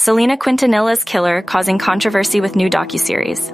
Selena Quintanilla's killer causing controversy with new docuseries.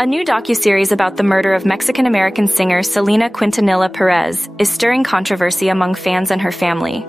A new docuseries about the murder of Mexican-American singer Selena Quintanilla Perez is stirring controversy among fans and her family.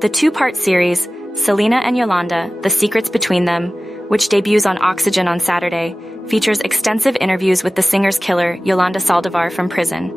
The two-part series, Selena and Yolanda, The Secrets Between Them, which debuts on Oxygen on Saturday, features extensive interviews with the singer's killer, Yolanda Saldivar, from prison.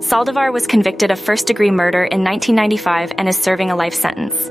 Saldivar was convicted of first-degree murder in 1995 and is serving a life sentence.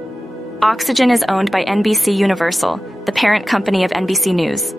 Oxygen is owned by NBC Universal, the parent company of NBC News.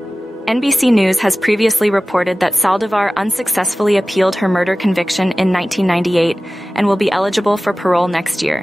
NBC News has previously reported that Saldivar unsuccessfully appealed her murder conviction in 1998 and will be eligible for parole next year.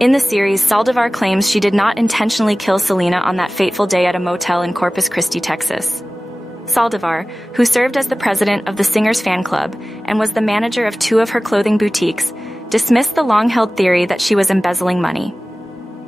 In the series, Saldivar claims she did not intentionally kill Selena on that fateful day at a motel in Corpus Christi, Texas. Saldivar, who served as the president of the singer's fan club and was the manager of two of her clothing boutiques, dismissed the long held theory that she was embezzling money.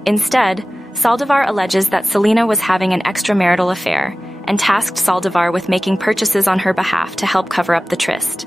Instead, Saldivar alleges that Selena was having an extramarital affair and tasked Saldivar with making purchases on her behalf to help cover up the tryst.